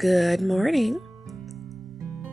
Good morning.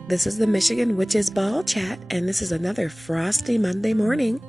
This is the Michigan Witches Ball Chat, and this is another frosty Monday morning.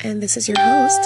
And this is your host,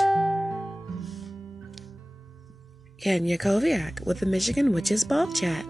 Kenya Coviak, with the Michigan Witches Ball Chat.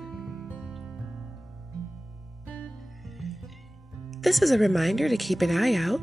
This is a reminder to keep an eye out.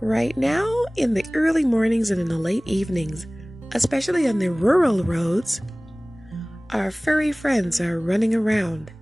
Right now, in the early mornings and in the late evenings, especially on the rural roads, our furry friends are running around,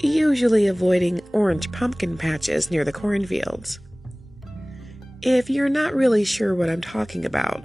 usually avoiding orange pumpkin patches near the cornfields. If you're not really sure what I'm talking about,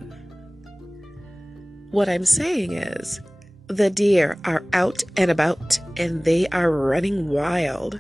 what I'm saying is the deer are out and about and they are running wild.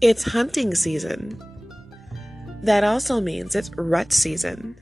It's hunting season. That also means it's rut season.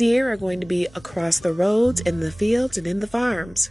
Deer are going to be across the roads, in the fields, and in the farms.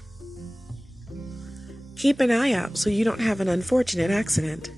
Keep an eye out so you don't have an unfortunate accident.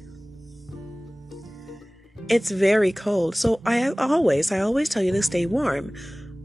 It's very cold, so I always, I always tell you to stay warm.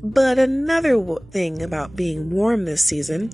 But another thing about being warm this season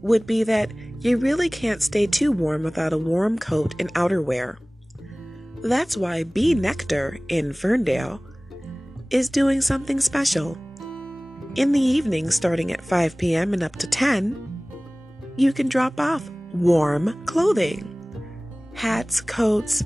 would be that you really can't stay too warm without a warm coat and outerwear. That's why B Nektar in Ferndale is doing something special. In the evening, starting at 5 p.m. and up to 10, you can drop off warm clothing hats, coats,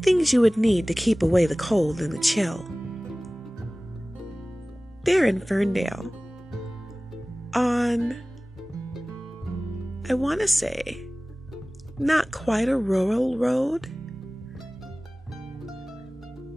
things you would need to keep away the cold and the chill. They're in Ferndale. On, I want to say, not quite a rural road,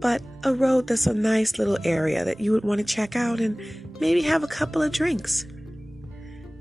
but a road that's a nice little area that you would want to check out and maybe have a couple of drinks.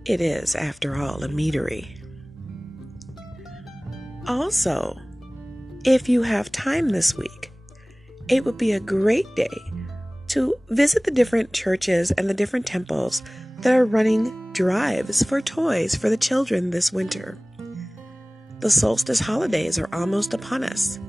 It is, after all, a meadery. Also, if you have time this week, it would be a great day to visit the different churches and the different temples that are running drives for toys for the children this winter. The solstice holidays are almost upon us,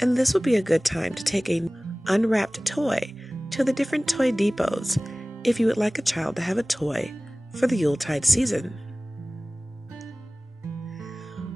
and this would be a good time to take an unwrapped toy to the different toy depots if you would like a child to have a toy for the Yuletide season.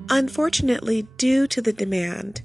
Unfortunately, due to the demand,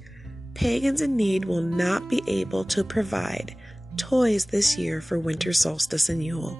pagans in need will not be able to provide toys this year for winter solstice and Yule.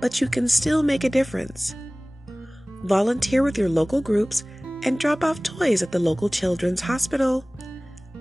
But you can still make a difference. Volunteer with your local groups and drop off toys at the local children's hospital,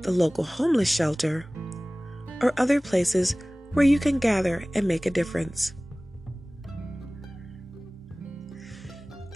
the local homeless shelter, or other places where you can gather and make a difference.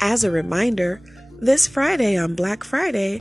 As a reminder, this Friday on Black Friday,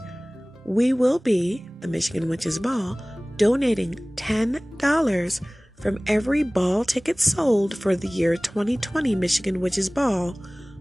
we will be, the Michigan Witches Ball, donating $10 from every ball ticket sold for the year 2020 Michigan Witches Ball,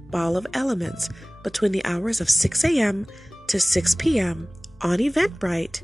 Ball of Elements, between the hours of 6 a.m. to 6 p.m. on Eventbrite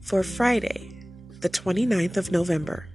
for Friday, the 29th of November.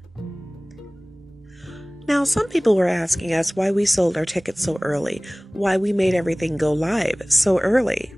Now, some people were asking us why we sold our tickets so early, why we made everything go live so early.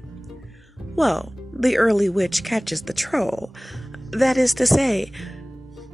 Well, the early witch catches the troll. That is to say,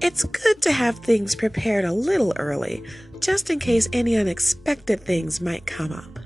it's good to have things prepared a little early, just in case any unexpected things might come up.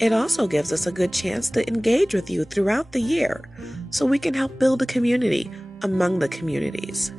It also gives us a good chance to engage with you throughout the year so we can help build a community among the communities.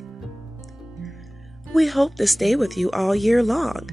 We hope to stay with you all year long,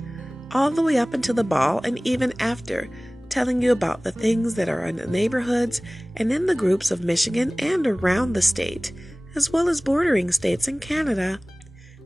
all the way up until the ball and even after, telling you about the things that are in the neighborhoods and in the groups of Michigan and around the state, as well as bordering states in Canada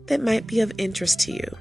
that might be of interest to you.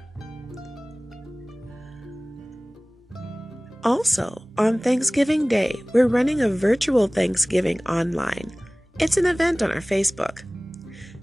Also, on Thanksgiving Day, we're running a virtual Thanksgiving online. It's an event on our Facebook.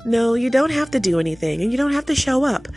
No, you don't have to do anything and you don't have to show up.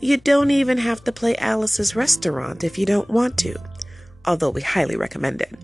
You don't even have to play Alice's restaurant if you don't want to, although we highly recommend it.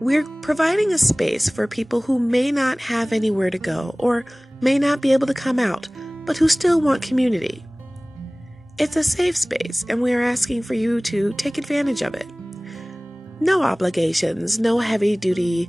We're providing a space for people who may not have anywhere to go or may not be able to come out, but who still want community. It's a safe space, and we are asking for you to take advantage of it. No obligations, no heavy duty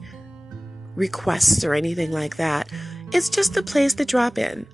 requests or anything like that. It's just a place to drop in.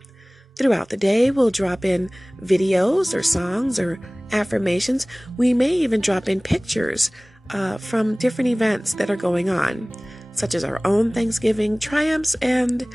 Throughout the day, we'll drop in videos or songs or affirmations. We may even drop in pictures uh, from different events that are going on, such as our own Thanksgiving triumphs and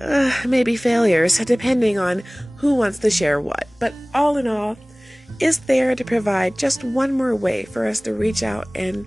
uh, maybe failures, depending on who wants to share what. But all in all, is there to provide just one more way for us to reach out and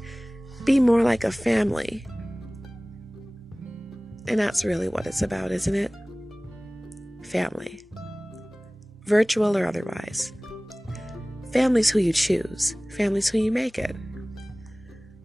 be more like a family. And that's really what it's about, isn't it? Family. Virtual or otherwise. Family's who you choose, family's who you make it.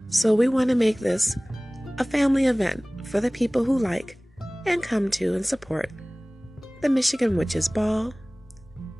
So we want to make this a family event for the people who like and come to and support the Michigan Witches Ball,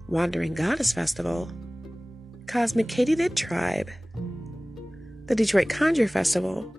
Wandering Goddess Festival, Cosmic Katydid Tribe, the Detroit Conjure Festival,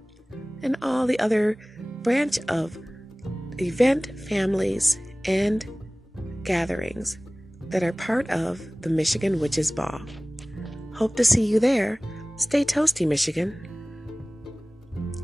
and all the other branch of event families and gatherings that are part of the Michigan Witches Ball. Hope to see you there. Stay toasty, Michigan.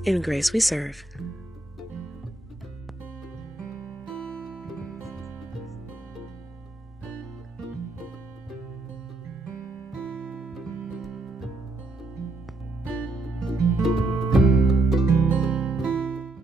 In grace we serve.